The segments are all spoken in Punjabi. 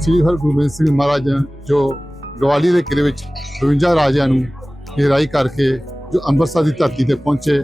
ਸ੍ਰੀ ਹਰਗੋਬਿੰਦ ਸਿੰਘ ਮਹਾਰਾਜ ਜੋ ਗਵਾਲੀ ਦੇ ਕਿਲੇ ਵਿੱਚ 52 ਰਾਜਿਆਂ ਨੂੰ ਹੇਰਾਈ ਕਰਕੇ ਜੋ ਅੰਮ੍ਰਿਤਸਰ ਦੀ ਧਰਤੀ ਤੇ ਪਹੁੰਚੇ,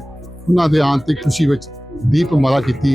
ਉਹਨਾਂ ਦੇ ਆਉਣ ਦੀ ਖੁਸ਼ੀ ਵਿੱਚ ਦੀਪਮਾਲਾ ਕੀਤੀ।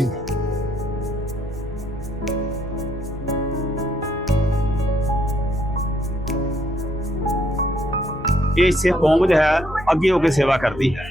ਇਹ ਸਿੱਖ ਕੌਮ ਜੋ ਹੈ, ਅੱਗੇ ਹੋ ਕੇ ਸੇਵਾ ਕਰਦੀ ਹੈ।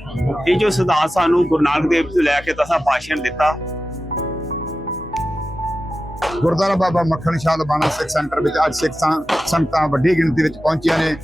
ਇਹ ਜੋ ਸਿਧਾਂਤ ਸਾਨੂੰ ਗੁਰੂ ਨਾਨਕ ਦੇਵ ਜੀ ਲੈ ਕੇ ਦਸਾਂ ਪਾਤਸ਼ਾਹਾਂ ਦਿੱਤਾ ਗੁਰਦੁਆਰਾ ਬਾਬਾ ਮੱਖਣ ਸ਼ਾਹ ਲਬਾਣਾ ਸਿੱਖ ਸੈਂਟਰ ਵਿੱਚ ਅੱਜ ਸਿੱਖ ਸੰ- ਸੰਗਤਾਂ ਵੱਡੀ ਗਿਣਤੀ ਵਿੱਚ ਪਹੁੰਚੀਆਂ ਨੇ।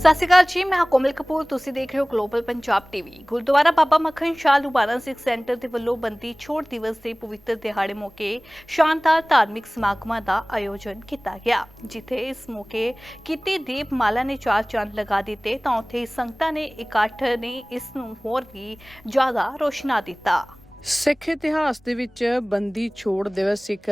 ਸਤਿ ਸ਼੍ਰੀ ਅਕਾਲ ਜੀ, ਮੈਂ ਹਾਂ ਕੋਮਲ ਕਪੂਰ, ਤੁਸੀਂ ਦੇਖ ਰਹੇ ਹੋ global Punjab TV Gurdwara Baba Makhan Shah Lubana Sikh centre ਦੇ ਵੱਲੋਂ ਬੰਦੀ ਛੋੜ ਦਿਵਸ ਦੇ ਪਵਿੱਤਰ ਦਿਹਾੜੇ ਮੌਕੇ ਸ਼ਾਨਦਾਰ ਧਾਰਮਿਕ ਸਮਾਗਮਾਂ ਦਾ ਆਯੋਜਨ ਕੀਤਾ ਗਿਆ, ਜਿੱਥੇ ਇਸ ਮੌਕੇ ਕੀਤੀ ਦੀਪਮਾਲਾ ਨੇ ਚਾਰ ਚੰਦ ਲਗਾ ਦਿੱਤੇ ਤਾਂ ਉੱਥੇ ਸੰਗਤਾਂ ਨੇ ਇਕੱਠ ਨੇ ਇਸ ਨੂੰ ਹੋਰ ਵੀ ਜ਼ਿਆਦਾ ਰੋਸ਼ਨਾ ਦਿੱਤਾ। ਸਿੱਖ ਇਤਿਹਾਸ ਦੇ ਵਿੱਚ ਬੰਦੀ ਛੋੜ ਦਿਵਸ ਇੱਕ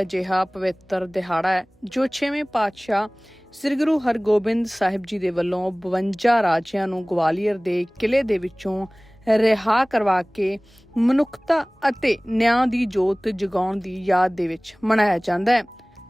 ਅਜਿਹਾ ਪਵਿੱਤਰ ਦਿਹਾੜਾ ਹੈ, ਜੋ 6ਵੇਂ ਪਾਤਸ਼ਾਹ ਸ੍ਰੀ ਗੁਰੂ ਹਰਗੋਬਿੰਦ ਸਾਹਿਬ ਜੀ ਦੇ ਵੱਲੋਂ 52 ਰਾਜਿਆਂ ਨੂੰ ਗਵਾਲੀਅਰ ਦੇ ਕਿਲੇ ਦੇ ਵਿੱਚੋਂ ਰਿਹਾ ਕਰਵਾ ਕੇ ਮਨੁੱਖਤਾ ਅਤੇ ਨਿਆਂ ਦੀ ਜੋਤ ਜਗਾਉਣ ਦੀ ਯਾਦ ਦੇ ਵਿੱਚ ਮਨਾਇਆ ਜਾਂਦਾ ਹੈ।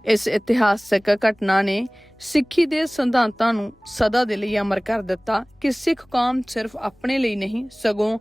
ਇਸ ਇਤਿਹਾਸਕ ਘਟਨਾ ਨੇ ਸਿੱਖੀ ਦੇ ਸਿਧਾਂਤਾਂ ਨੂੰ ਸਦਾ ਦੇ ਲਈ ਅਮਰ ਕਰ ਦਿੱਤਾ ਕਿ ਸਿੱਖ ਕੌਮ ਸਿਰਫ ਆਪਣੇ ਲਈ ਨਹੀਂ, ਸਗੋਂ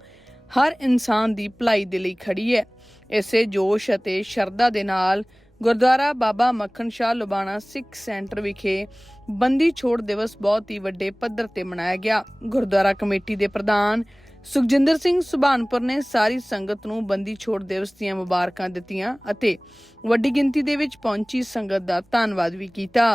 ਹਰ ਇਨਸਾਨ ਦੀ ਭਲਾਈ ਦੇ ਲਈ ਖੜੀ ਹੈ। ਇਸੇ ਜੋਸ਼ ਅਤੇ ਸ਼ਰਧਾ ਦੇ ਨਾਲ ਗੁਰਦੁਆਰਾ ਬਾਬਾ ਮੱਖਣ ਸ਼ਾਹ ਲੁਬਾਣਾ ਸਿੱਖ ਸੈਂਟਰ ਵਿਖੇ ਬੰਦੀ ਛੋੜ ਦਿਵਸ ਬਹੁਤ ਹੀ ਵੱਡੇ ਪੱਧਰ ਤੇ ਮਨਾਇਆ ਗਿਆ। ਗੁਰਦੁਆਰਾ ਕਮੇਟੀ ਦੇ ਪ੍ਰਧਾਨ ਸੁਖਜਿੰਦਰ ਸਿੰਘ ਸੁਭਾਨਪੁਰ ਨੇ ਸਾਰੀ ਸੰਗਤ ਨੂੰ ਬੰਦੀ ਛੋੜ ਦਿਵਸ ਦੀਆਂ ਮੁਬਾਰਕਾਂ ਦਿੱਤੀਆਂ ਅਤੇ ਵੱਡੀ ਗਿਣਤੀ ਦੇ ਵਿੱਚ ਪਹੁੰਚੀ ਸੰਗਤ ਦਾ ਧੰਨਵਾਦ ਵੀ ਕੀਤਾ।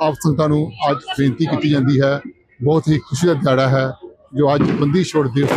ਆਪ ਸੰਗਤਾਂ ਨੂੰ ਅੱਜ ਬੇਨਤੀ ਕੀਤੀ ਜਾਂਦੀ ਹੈ, ਬਹੁਤ ਹੀ ਖੁਸ਼ੀ ਦਾ ਦਿਹਾੜਾ ਹੈ ਜੋ ਅੱਜ ਬੰਦੀ ਛੋੜ ਦਿਵਸ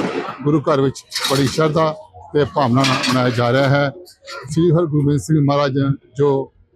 ਗੁਰੂ ਘਰ ਵਿੱਚ ਬੜੀ ਸ਼ਰਧਾ ਤੇ ਭਾਵਨਾ ਨਾਲ ਮਨਾਇਆ ਜਾ ਰਿਹਾ ਹੈ। ਸ੍ਰੀ ਹਰਗੋਬਿੰਦ ਸਿੰਘ ਮਹਾਰਾਜ ਜੋ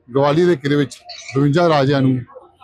ਗਵਾਲੀ ਦੇ ਕਿਲੇ ਵਿੱਚ 52 ਰਾਜਿਆਂ ਨੂੰ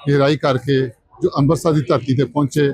ਗਹਿਰਾਈ ਕਰਕੇ ਜੋ ਅੰਮ੍ਰਿਤਸਰ ਦੀ ਧਰਤੀ ਤੇ ਪਹੁੰਚੇ,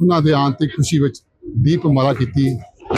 ਉਹਨਾਂ ਦੇ ਆਉਣ ਤੇ ਖੁਸ਼ੀ ਵਿੱਚ ਦੀਪਮਾਲਾ ਕੀਤੀ।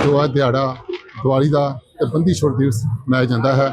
ਜੋ ਇਹ ਦਿਹਾੜਾ ਦੀਵਾਲੀ ਦਾ ਤੇ ਬੰਦੀ ਛੋੜ ਦਿਵਸ ਮਨਾਇਆ ਜਾਂਦਾ ਹੈ।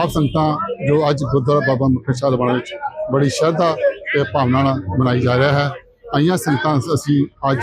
ਆਪ ਸੰਗਤਾਂ ਜੋ ਅੱਜ ਗੁਰਦੁਆਰਾ ਬਾਬਾ ਮੁਖੀ ਸ਼ਾਹ ਲਵਾਣਾ ਵਿੱਚ ਬੜੀ ਸ਼ਰਧਾ ਤੇ ਭਾਵਨਾ ਨਾਲ ਮਨਾਈ ਜਾ ਰਿਹਾ ਹੈ, ਆਈਆਂ ਸੰਗਤਾਂ ਅਸੀਂ ਅੱਜ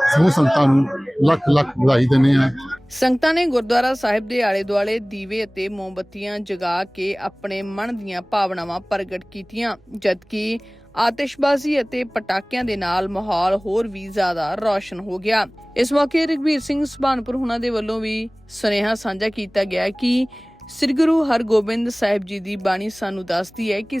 ਸਮੂਹ ਸੰਗਤਾਂ ਨੂੰ ਲੱਖ ਲੱਖ ਵਧਾਈ ਦਿੰਦੇ ਹਾਂ। ਸੰਗਤਾਂ ਨੇ ਗੁਰਦੁਆਰਾ ਸਾਹਿਬ ਦੇ ਆਲੇ ਦੁਆਲੇ ਦੀਵੇ ਅਤੇ ਮੋਮਬੱਤੀਆਂ ਜਗਾ ਕੇ ਆਪਣੇ ਮਨ ਦੀਆਂ ਭਾਵਨਾਵਾਂ ਪ੍ਰਗਟ ਕੀਤੀਆਂ, ਜਦਕਿ ਆਤਿਸ਼ਬਾਜ਼ੀ ਅਤੇ ਪਟਾਕਿਆਂ ਦੇ ਨਾਲ ਮਾਹੌਲ ਹੋਰ ਵੀ ਜ਼ਿਆਦਾ ਰੌਸ਼ਨ ਹੋ ਗਿਆ। ਇਸ ਮੌਕੇ ਰਘਬੀਰ ਸਿੰਘ ਸੁਭਾਨਪੁਰ ਹੁਣਾਂ ਦੇ ਵੱਲੋਂ ਵੀ ਸੁਨੇਹਾ ਸਾਂਝਾ ਕੀਤਾ ਗਿਆ ਕਿ ਸ੍ਰੀ ਗੁਰੂ ਹਰਗੋਬਿੰਦ ਸਾਹਿਬ ਜੀ ਦੀ ਬਾਣੀ ਸਾਨੂੰ ਦੱਸਦੀ ਹੈ ਕਿ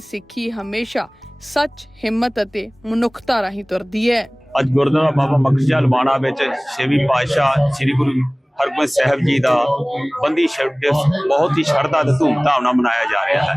ਸਿੱਖੀ ਹਮੇਸ਼ਾ ਸੱਚ, ਹਿੰਮਤ ਅਤੇ ਮਨੁੱਖਤਾ ਰਾਹੀਂ ਤੁਰਦੀ ਹੈ। ਅੱਜ ਗੁਰਦੁਆਰਾ ਬਾਬਾ ਮੱਖਣ ਸ਼ਾਹ ਵਿੱਚ ਛੇਵੀਂ ਪਾਤਸ਼ਾਹ ਸ੍ਰੀ ਗੁਰੂ ਹਰਗੋਬਿੰਦ ਸਾਹਿਬ ਜੀ ਦਾ ਬੰਦੀ ਛੋੜ ਦਿਵਸ ਬਹੁਤ ਹੀ ਸ਼ਰਧਾ ਤੇ ਧੂਮਧਾਮ ਨਾਲ ਮਨਾਇਆ ਜਾ ਰਿਹਾ ਹੈ।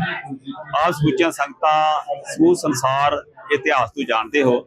ਆਪ ਸਮੁੱਚੀਆਂ ਸੰਗਤਾਂ ਸਮੂਹ ਸੰਸਾਰ ਇਤਿਹਾਸ ਤੋਂ ਜਾਣਦੇ ਹੋ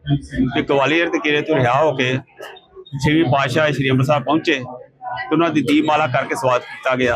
ਕਿ ਗਵਾਲੀਅਰ ਦੇ ਕਿਲੇ ਤੋਂ ਰਿਹਾ ਹੋ ਕੇ ਛੇਵੀਂ ਪਾਤਸ਼ਾਹ ਸ੍ਰੀ ਅੰਮ੍ਰਿਤਸਰ ਪਹੁੰਚੇ ਤੇ ਉਹਨਾਂ ਦੀ ਦੀਪਮਾਲਾ ਕਰਕੇ ਸਵਾਗਤ ਕੀਤਾ ਗਿਆ।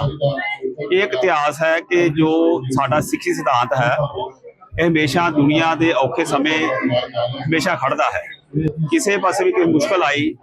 ਇਹ ਇੱਕ ਇਤਿਹਾਸ ਹੈ ਕਿ ਜੋ ਸਾਡਾ ਸਿੱਖੀ ਸਿਧਾਂਤ ਹੈ, ਇਹ ਹਮੇਸ਼ਾ ਦੁਨੀਆ ਦੇ ਔਖੇ ਸਮੇਂ ਹਮੇਸ਼ਾ ਖੜਦਾ ਹੈ। ਕਿਸੇ ਪਾਸੇ ਵੀ ਕੋਈ ਮੁਸ਼ਕਲ ਆਈ,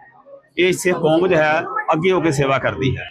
ਇਹ ਸਿੱਖ ਕੌਮ ਜੋ ਹੈ ਅੱਗੇ ਹੋ ਕੇ ਸੇਵਾ ਕਰਦੀ ਹੈ।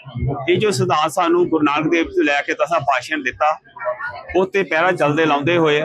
ਇਹ ਜੋ ਸਿਧਾਂਤ ਸਾਨੂੰ ਗੁਰੂ ਨਾਨਕ ਦੇਵ ਜੀ ਤੋਂ ਲੈ ਕੇ ਦਸਾਂ ਪਾਤਸ਼ਾਹਾਂ ਦਿੱਤਾ ਉਹ ਤੇ ਪਹਿਰਾ ਚਲਦੇ ਲਾਉਂਦੇ ਹੋਏ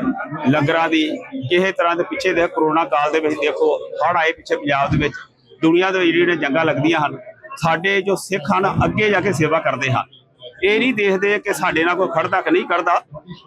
ਲੰਗਰਾਂ ਦੀ ਕਿਸੇ ਤਰ੍ਹਾਂ ਦੇ ਪਿੱਛੇ ਦੇ ਕਰੋਨਾ ਕਾਲ ਦੇ ਵਿੱਚ ਦੇਖੋ, ਹੜ੍ਹ ਆਏ ਪਿੱਛੇ ਪੰਜਾਬ ਦੇ ਵਿੱਚ, ਦੁਨੀਆ ਦੇ ਵਿੱਚ ਜਿਹੜੀਆਂ ਜੰਗਾਂ ਲੱਗਦੀਆਂ ਹਨ, ਸਾਡੇ ਜੋ ਸਿੱਖ ਹਨ ਅੱਗੇ ਜਾ ਕੇ ਸੇਵਾ ਕਰਦੇ ਹਨ। ਇਹ ਨਹੀਂ ਦੇਖਦੇ ਕਿ ਸਾਡੇ ਨਾਲ ਕੋਈ ਖੜਦਾ ਕਿ ਨਹੀਂ ਕਰਦਾ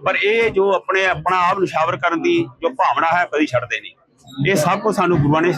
ਪਰ ਇਹ ਜੋ ਆਪਣੇ ਆਪਣਾ ਆਪ ਨਿਸ਼ਾਵਰ ਕਰਨ ਦੀ ਜੋ ਭਾਵਨਾ ਹੈ, ਕਦੀ ਛੱਡਦੇ ਨਹੀਂ। ਇਹ ਸਭ ਕੁਝ ਸਾਨੂੰ ਗੁਰੂਆਂ ਨੇ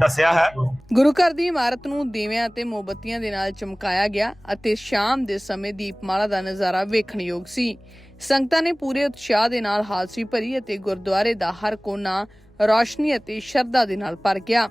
ਦੱਸਿਆ ਹੈ। ਗੁਰੂ ਘਰ ਦੀ ਇਮਾਰਤ ਨੂੰ ਦੀਵਿਆਂ ਅਤੇ ਮੋਮਬੱਤੀਆਂ ਦੇ ਨਾਲ ਚਮਕਾਇਆ ਗਿਆ ਅਤੇ ਸ਼ਾਮ ਦੇ ਸਮੇਂ ਦੀਪਮਾਲਾ ਦਾ ਨਜ਼ਾਰਾ ਵੇਖਣਯੋਗ ਸੀ। ਸੰਗਤਾਂ ਨੇ ਪੂਰੇ ਉਤਸ਼ਾਹ ਦੇ ਨਾਲ ਹਾਜ਼ਰੀ ਭਰੀ ਅਤੇ ਗੁਰਦੁਆਰੇ ਦਾ ਹਰ ਕੋਨਾ ਰੌਸ਼ਨੀ ਅਤੇ ਸ਼ਰਧਾ ਦੇ ਨਾਲ ਭਰ ਗਿਆ।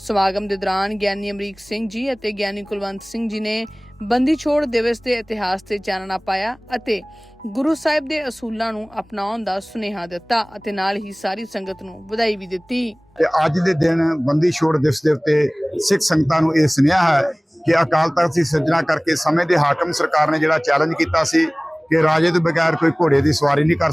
ਸਮਾਗਮ ਦੇ ਦੌਰਾਨ ਗਿਆਨੀ ਅਮਰੀਕ ਸਿੰਘ ਜੀ ਅਤੇ ਗਿਆਨੀ ਕੁਲਵੰਤ ਸਿੰਘ ਜੀ ਨੇ ਬੰਦੀ ਛੋੜ ਦਿਵਸ ਦੇ ਇਤਿਹਾਸ ਤੇ ਚਾਨਣਾ ਪਾਇਆ ਅਤੇ ਗੁਰੂ ਸਾਹਿਬ ਦੇ ਅਸੂਲਾਂ ਨੂੰ ਅਪਣਾਉਣ ਦਾ ਸੁਨੇਹਾ ਦਿੱਤਾ ਅਤੇ ਨਾਲ ਹੀ ਸਾਰੀ ਸੰਗਤ ਨੂੰ ਵਧਾਈ ਵੀ ਦਿੱਤੀ। ਤੇ ਅੱਜ ਦੇ ਦਿਨ ਬੰਦੀ ਛੋੜ ਦਿਵਸ ਦੇ ਉੱਤੇ ਸਿੱਖ ਸੰਗਤਾਂ ਨੂੰ ਇਹ ਸੁਨੇਹਾ ਹੈ ਕਿ ਅਕਾਲ ਤਖਤ ਦੀ ਸਿਰਜਣਾ ਕਰਕੇ ਸਮੇਂ ਦੇ ਹਾਕਮ ਸਰਕਾਰ ਨੇ ਜਿਹੜਾ ਚੈਲੰਜ ਕੀਤਾ ਸੀ ਕਿ ਰਾਜੇ ਤੋਂ ਬਗੈਰ ਕੋਈ ਘੋੜੇ ਦੀ ਸਵਾਰੀ ਨਹੀਂ ਕਰ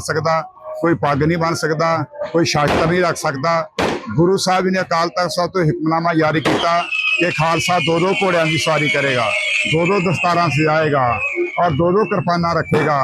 ਸਕਦਾ, ਕੋਈ ਪੱਗ ਨਹੀਂ ਬਣ ਸਕਦਾ, ਕੋਈ ਸ਼ਾਸਤਰ ਨਹੀਂ ਰੱਖ ਸਕਦਾ ਗੁਰੂ ਸਾਹਿਬ ਜੀ ਨੇ ਅਕਾਲ ਤਖਤ ਸਾਹਿਬ ਤੋਂ ਹੁਕਮਨਾਮਾ ਜਾਰੀ ਕੀਤਾ ਕਿ ਖਾਲਸਾ ਦੋ ਦੋ ਘੋੜਿਆਂ ਦੀ ਸਵਾਰੀ ਕਰੇਗਾ, ਦੋ ਦੋ ਦਸਤਾਰਾਂ ਸਜਾਏਗਾ ਔਰ ਦੋ ਦੋ ਕਿਰਪਾਨਾਂ ਰੱਖੇਗਾ।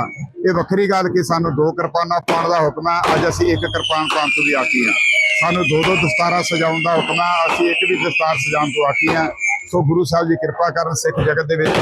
ਇਹ ਵੱਖਰੀ ਗੱਲ ਕਿ ਸਾਨੂੰ ਦੋ ਕਿਰਪਾਨਾਂ ਪਾਉਣ ਦਾ ਹੁਕਮ ਹੈ, ਅੱਜ ਅਸੀਂ ਇੱਕ ਕਿਰਪਾਨ ਪਾਉਣ ਤੋਂ ਵੀ ਆਕੀ ਹਾਂ। ਸਾਨੂੰ ਦੋ ਦੋ ਦਸਤਾਰਾਂ ਸਜਾਉਣ ਦਾ ਹੁਕਮ ਹੈ, ਅਸੀਂ ਇੱਕ ਵੀ ਦਸਤਾਰ ਸਜਾਉਣ ਤੋਂ ਆਕੀ ਹਾਂ। ਸੋ ਗੁਰੂ ਸਾਹਿਬ ਜੀ ਕਿਰਪਾ ਕਰਨ ਸਿੱਖ ਜਗਤ ਦੇ ਵਿੱਚ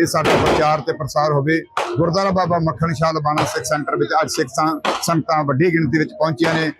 ਇਹ ਸਾਡਾ ਪ੍ਰਚਾਰ ਤੇ ਪ੍ਰਸਾਰ ਹੋਵੇ। ਗੁਰਦੁਆਰਾ ਬਾਬਾ ਮੱਖਣ ਸ਼ਾਹ ਲਬਾਣਾ ਸਿੱਖ ਸੈਂਟਰ ਵਿੱਚ ਅੱਜ ਸਿੱਖ ਸੰ- ਸੰਗਤਾਂ ਵੱਡੀ ਗਿਣਤੀ ਵਿੱਚ ਪਹੁੰਚੀਆਂ ਨੇ।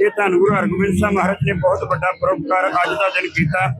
ਇਹ ਧੰਨ ਗੁਰੂ ਹਰਗੋਬਿੰਦ ਸਾਹਿਬ ਮਹਾਰਾਜ ਨੇ ਬਹੁਤ ਵੱਡਾ ਪਰਉਪਕਾਰ ਅੱਜ ਦਾ ਦਿਨ ਕੀਤਾ,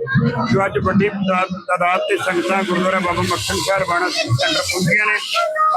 ਜੋ ਅੱਜ ਵੱਡੀ ਤਾਦਾਦ- ਤਾਦਾਦ ਤੇ ਸੰਗਤਾਂ ਗੁਰਦੁਆਰਾ ਬਾਬਾ ਮੱਖਣ ਸਾਹਿਬ ਬਾਣਾ ਸੈਂਟਰ ਪਹੁੰਚੀਆਂ ਨੇ।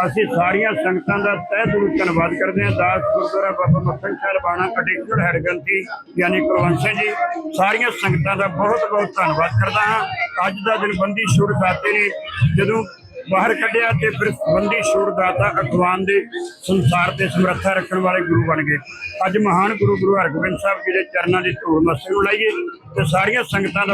ਅਸੀਂ ਸਾਰੀਆਂ ਸੰਗਤਾਂ ਦਾ ਤਹਿ ਦਿਲੋਂ ਧੰਨਵਾਦ ਕਰਦੇ ਹਾਂ। ਦਾਸ ਗੁਰਦੁਆਰਾ ਬਾਬਾ ਮੱਖਣ ਸਾਹਿਬ ਬਾਣਾ ਅਡੀਸ਼ਨਲ ਹੈਡ ਗ੍ਰੰਥੀ ਯਾਨੀ ਕੁਲਵੰਸ਼ ਜੀ, ਸਾਰੀਆਂ ਸੰਗਤਾਂ ਦਾ ਬਹੁਤ ਬਹੁਤ ਧੰਨਵਾਦ ਕਰਦਾ ਹਾਂ। ਅੱਜ ਦਾ ਦਿਨ ਬੰਦੀ ਸ਼ੁਰੂ ਕਰਦੇ ਨੇ। ਜਦੋਂ ਬਾਹਰ ਕੱਢਿਆ ਤੇ ਫਿਰ ਬੰਦੀ ਛੋੜ ਦਾਤਾ ਅਖਵਾਨ ਦੇ ਸੰਸਾਰ ਤੇ ਸਮਰੱਥਾ ਰੱਖਣ ਵਾਲੇ ਗੁਰੂ ਬਣ ਗਏ। ਅੱਜ ਮਹਾਨ ਗੁਰੂ ਗੁਰੂ ਹਰਗੋਬਿੰਦ ਸਾਹਿਬ ਜੀ ਦੇ ਚਰਨਾਂ ਦੀ ਧੂੜ ਮੱਥੇ ਨੂੰ ਲਾਈਏ। ਤੇ ਸਾਰੀਆਂ ਸੰਗਤਾਂ ਦਾ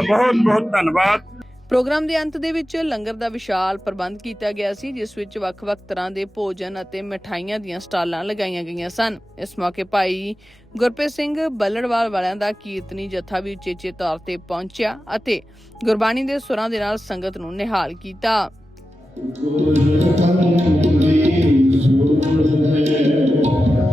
ਬਹੁਤ ਬਹੁਤ ਧੰਨਵਾਦ। ਪ੍ਰੋਗਰਾਮ ਦੇ ਅੰਤ ਦੇ ਵਿੱਚ ਲੰਗਰ ਦਾ ਵਿਸ਼ਾਲ ਪ੍ਰਬੰਧ ਕੀਤਾ ਗਿਆ ਸੀ, ਜਿਸ ਵਿੱਚ ਵੱਖ-ਵੱਖ ਤਰ੍ਹਾਂ ਦੇ ਭੋਜਨ ਅਤੇ ਮਠਾਈਆਂ ਦੀਆਂ ਸਟਾਲਾਂ ਲਗਾਈਆਂ ਗਈਆਂ ਸਨ। ਇਸ ਮੌਕੇ ਭਾਈ ਗੁਰਪ੍ਰੀਤ ਸਿੰਘ ਬੱਲੜਵਾਲ ਵਾਲਿਆਂ ਦਾ ਕੀਰਤਨੀ ਜਥਾ ਵੀ ਉਚੇਚੇ ਤੌਰ ਤੇ ਪਹੁੰਚਿਆ ਅਤੇ ਗੁਰਬਾਣੀ ਦੇ ਸੁਰਾਂ ਦੇ ਨਾਲ ਸੰਗਤ ਨੂੰ ਨਿਹਾਲ ਕੀਤਾ।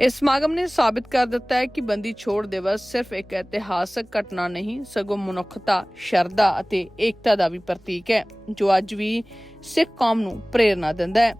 ਇਸ ਸਮਾਗਮ ਨੇ ਸਾਬਿਤ ਕਰ ਦਿੱਤਾ ਹੈ ਕਿ ਬੰਦੀ ਛੋੜ ਦਿਵਸ ਸਿਰਫ ਇੱਕ ਇਤਿਹਾਸਕ ਘਟਨਾ ਨਹੀਂ ਸਗੋਂ ਮਨੁੱਖਤਾ, ਸ਼ਰਧਾ ਅਤੇ ਏਕਤਾ ਦਾ ਵੀ ਪ੍ਰਤੀਕ ਹੈ ਜੋ ਅੱਜ ਵੀ ਸਿੱਖ ਕੌਮ ਨੂੰ ਪ੍ਰੇਰਣਾ ਦਿੰਦਾ ਹੈ।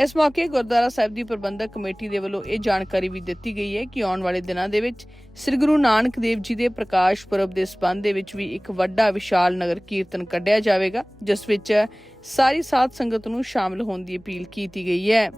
ਇਸ ਮੌਕੇ ਗੁਰਦੁਆਰਾ ਸਾਹਿਬ ਦੀ ਪ੍ਰਬੰਧਕ ਕਮੇਟੀ ਦੇ ਵੱਲੋਂ ਇਹ ਜਾਣਕਾਰੀ ਵੀ ਦਿੱਤੀ ਗਈ ਹੈ ਕਿ ਆਉਣ ਵਾਲੇ ਦਿਨਾਂ ਦੇ ਵਿੱਚ ਸ੍ਰੀ ਗੁਰੂ ਨਾਨਕ ਦੇਵ ਜੀ ਦੇ ਪ੍ਰਕਾਸ਼ ਪੁਰਬ ਦੇ ਸਬੰਧ ਦੇ ਵਿੱਚ ਵੀ ਇੱਕ ਵੱਡਾ ਵਿਸ਼ਾਲ ਨਗਰ ਕੀਰਤਨ ਕੱਢਿਆ ਜਾਵੇਗਾ ਜਿਸ ਵਿੱਚ ਸਾਰੀ ਸਾਧ ਸੰਗਤ ਨੂੰ ਸ਼ਾਮਲ ਹੋਣ ਦੀ ਅਪੀਲ ਕੀਤੀ ਗਈ ਹੈ।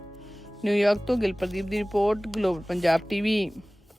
ਨਿਊਯਾਰਕ ਤੋਂ ਗਿਲਪ੍ਰਦੀਪ ਦੀ ਰਿਪੋਰਟ ਗਲੋਬਲ ਪੰਜਾਬ ਟੀਵੀ।